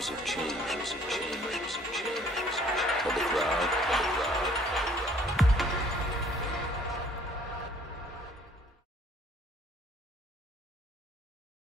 times have changed, times have changed, times have changed.